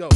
Go.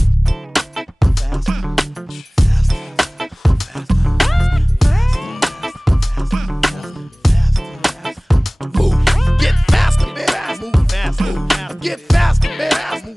Get faster, baby. Move faster. Faster. Get faster, baby.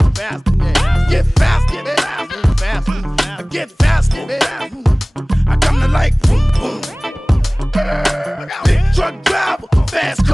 Move faster. Get faster, baby. I come to like boom, boom. Big truck driver, fast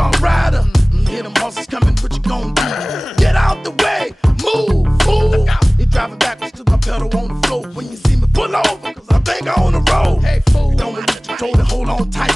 Control it, hold on tight.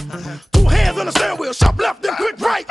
Two hands on the steering wheel, sharp left, then quick right.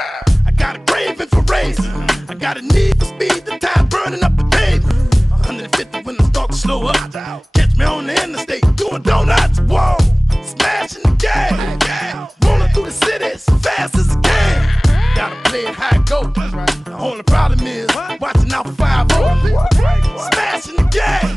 I got a craving for racing. I got a need for speed, the time burning up the pavement. 150 when I start to slow up. Catch me on the interstate, doing donuts. Whoa, smashing the gas. Rolling through the city as fast as I can. Gotta play it it go. The only problem is watching out for 5 Smashing the game.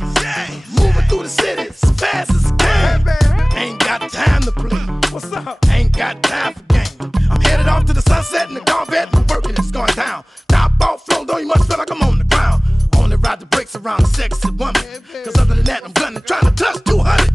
Moving through the city as fast as I can. Ain't got time to play. What's up? Ain't got time for games. I'm headed off to the sunset in the Corvette. My working is going down. Top off flow, though you must feel like I'm on the ground. Only ride the brakes around a sexy woman. Cause other than that, I'm gunning, trying to touch 200.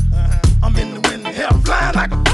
I'm in the wind, hell flying like a.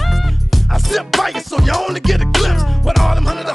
I sit by you so you only get a glimpse. What all them hundred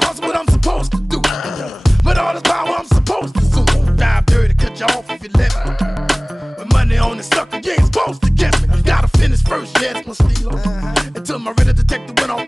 Until my riddle detector went on.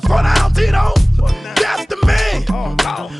Slow down, Tito. That's the man.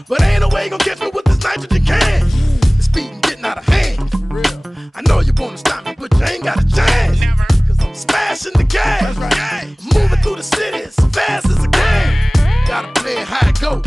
But ain't no way gonna catch me with this nitrogen can. The speeding getting out of hand. for real. I know you wanna stop me, but you ain't got a chance. Cause I'm smashing the gas. right. Moving through the city as fast as a game. Gotta play high go.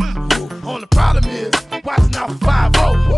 Only problem is watching out for 5 -0.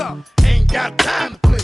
Up? Ain't got time to play.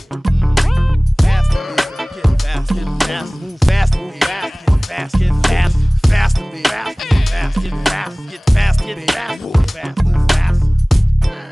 Faster, get fast, get fast, move fast, move fast, get fast, get fast, fast, fast, get fast, get fast, get fast, move fast, move fast.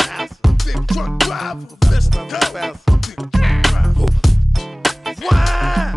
Fast. Big truck. Big truck?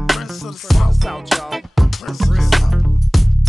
Prince South, y'all. Prince South.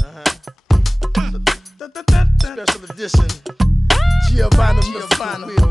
Uh-huh. Special edition. Giovanna Giovanna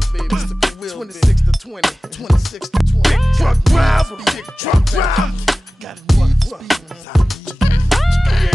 20, 26 to 20. Big truck driver, big truck driver. Got it one BA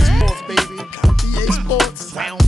Sports, baby. BA Sports. Round.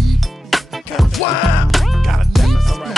Wow. Got a necklace around.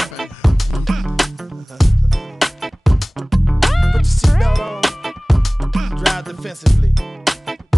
Put your seatbelt on. Drive defensively.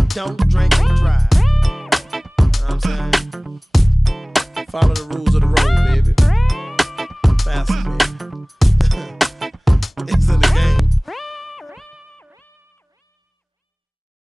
Don't drink and drive. You know what I'm saying? Follow the rules